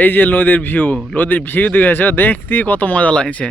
এই যে নদীর ভিউ নদীর ভিউ দেখেছে? দেখতে কত মজা লাগছে।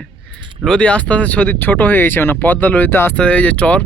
নদী আস্তে আস্তে ছোট ছোট হয়ে গেছে মানে পদ্মা নদীতে আস্তে আস্তে এই যে চর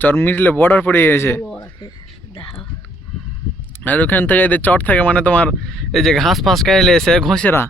চর মিডলে বর্ডার পড়ে গেছে। আর ওখান থেকে এদের চট থেকে মানে তোমার এই যে ঘাস ফাঁস কাটলে এসে ঘষেরা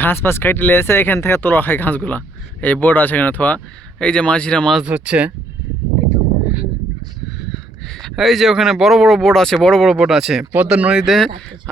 ঘাস ফাঁস কাটলে এসে এখান থেকে তোলা হয় ঘাসগুলা। এই বোর্ড আছে এখানে থোয়া। এই যে মাঝিরা মাছ ধরছে। এই যে ওখানে বড় বড় বোট আছে বড় বড় বোট আছে। পদ্মা নদীতে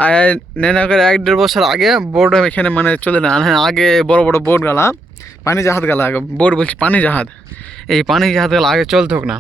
আর নেনা করে এক দেড় বছর আগে বোট এখানে মানে চলে না হ্যাঁ, আগে বড় বড় বোট গালা পানি জাহাজ গালা বোট বলছি পানি জাহাজ। এই পানি জাহাজ গালা আগে চলতো না।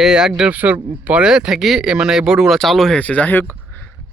এই এক দেড় বছর পরে থেকে এ মানে এই বোটগুলো চালু হয়েছে। যাই হোক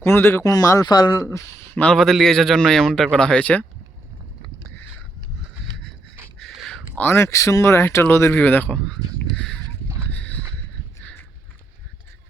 কোনো দিকে কোনো মাল ফাল মালপাতি নিয়ে যাওয়ার জন্য এমনটা করা হয়েছে। অনেক সুন্দর একটা নদীর ভিউ দেখো।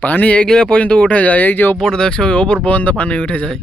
পানি এগুলো পর্যন্ত উঠে যায়। এই যে ওপর দেখছ ওপর পর্যন্ত পানি উঠে যায়।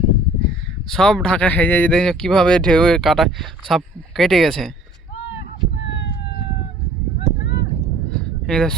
সব ঢাকা হয়ে যায় দেখছ কীভাবে ঢেউ কাটা, সব কেটে গেছে।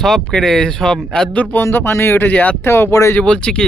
সব কেটে গেছে, সব। এত দূর পর্যন্ত পানি উঠেছে এর থেকে ওপরে যে বলছি কি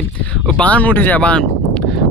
বান উঠে যায়, বান।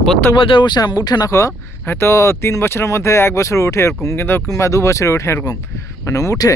প্রত্যেক বছর উঠে উঠে নাকো হয়তো তিন বছরের মধ্যে এক বছর উঠে এরকম, কিন্তু কিংবা দু বছরে উঠে এরকম। মানে উঠে।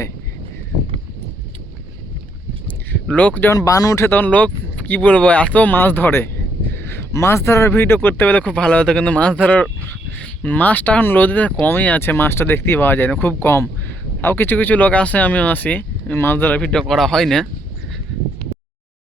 লোক যখন বান উঠে, তখন লোক কি বলব, এত মাছ ধরে। মাছ ধরার ভিডিও করতে পেলে খুব ভালো হতো, কিন্তু মাছ ধরার, মাছটা এখন নদীতে কমই আছে, মাছটা দেখতেই পাওয়া যায় না, খুব কম। আর কিছু কিছু লোক আসে আমিও আসি মাছ ধরার ভিডিও করা হয় না।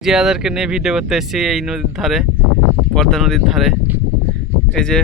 যে যাদেরকে নিয়ে ভিডিও করতে এসেছি এই নদীর ধারে পর্দা নদীর ধারে। এই যে